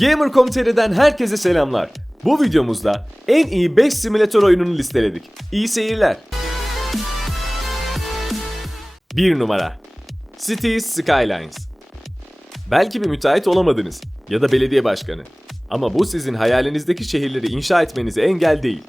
Gamer.com.tr'den herkese selamlar. Bu videomuzda en iyi 5 simülatör oyununu listeledik. İyi seyirler. 1 numara Cities Skylines Belki bir müteahhit olamadınız ya da belediye başkanı. Ama bu sizin hayalinizdeki şehirleri inşa etmenize engel değil.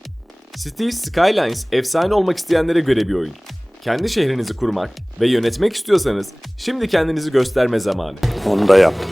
Cities Skylines efsane olmak isteyenlere göre bir oyun. Kendi şehrinizi kurmak ve yönetmek istiyorsanız şimdi kendinizi gösterme zamanı. Onu da yaptım.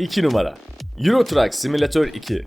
2 numara Euro Truck Simulator 2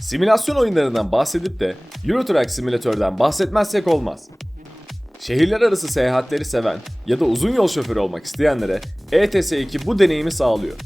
Simülasyon oyunlarından bahsedip de Euro Truck Simulator'dan bahsetmezsek olmaz. Şehirler arası seyahatleri seven ya da uzun yol şoförü olmak isteyenlere E ETS2 bu deneyimi sağlıyor.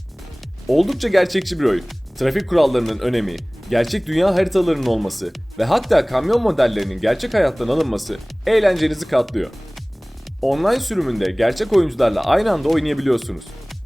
Oldukça gerçekçi bir oyun. Trafik kurallarının önemi, gerçek dünya haritalarının olması ve hatta kamyon modellerinin gerçek hayattan alınması eğlencenizi katlıyor. Online sürümünde gerçek oyuncularla aynı anda oynayabiliyorsunuz.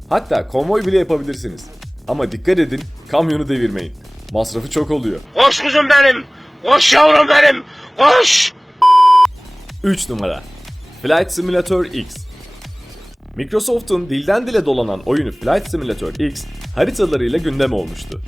Hatta konvoy bile yapabilirsiniz. Ama dikkat edin, kamyonu devirmeyin. Masrafı çok oluyor. Koş kuzum benim. Koş yavrum benim. Koş. 3 numara Flight Simulator X Microsoft'un dilden dile dolanan oyunu Flight Simulator X haritalarıyla gündem olmuştu.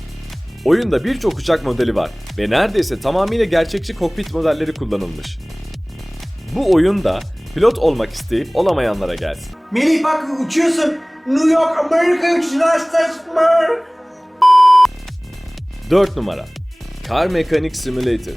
Oyunda birçok uçak modeli var ve neredeyse tamamıyla gerçekçi kokpit modelleri kullanılmış. Bu oyunda pilot olmak isteyip olamayanlara gelsin. Melih bak uçuyorsun. New York, Amerika uçuyorsun. 4 numara Car Mechanic Simulator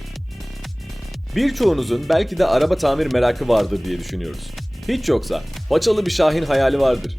Birçoğunuzun belki de araba tamir merakı vardır diye düşünüyoruz. Hiç yoksa paçalı bir Şahin hayali vardır.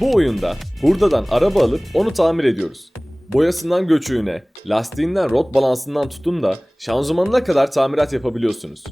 Bu oyunda hurdadan araba alıp onu tamir ediyoruz. Boyasından göçüğüne, lastiğinden rot balansından tutun da şanzımanına kadar tamirat yapabiliyorsunuz.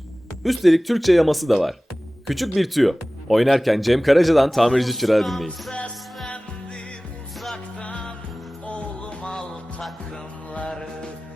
Üstelik Türkçe yaması da var. Küçük bir tüyo. Oynarken Cem Karaca'dan tamirci çırağı dinleyin.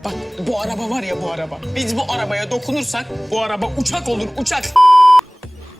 Bak bu araba var ya bu araba. Biz bu arabaya dokunursak bu araba uçak olur uçak.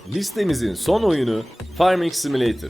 Listemizin son oyunu Farming Simulator.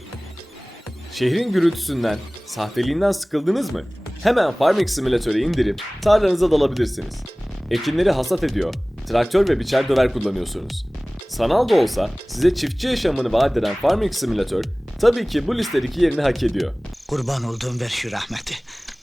Şehrin gürültüsünden, sahteliğinden sıkıldınız mı? Hemen Farming Simulator'ı indirip tarlanıza dalabilirsiniz. Ekinleri hasat ediyor, traktör ve biçer döver kullanıyorsunuz. Sanal da olsa size çiftçi yaşamını vaat eden Farming Simulator tabii ki bu listedeki yerini hak ediyor. Kurban olduğum ver şu rahmeti.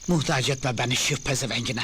Muhtaç etme beni şu pezevengine.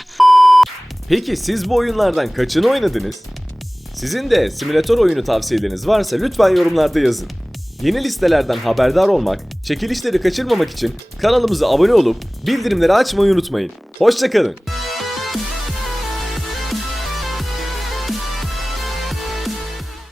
Peki siz bu oyunlardan kaçını oynadınız? Sizin de simülatör oyunu tavsiyeleriniz varsa lütfen yorumlarda yazın. Yeni listelerden haberdar olmak, çekilişleri kaçırmamak için kanalımıza abone olup bildirimleri açmayı unutmayın. Hoşçakalın.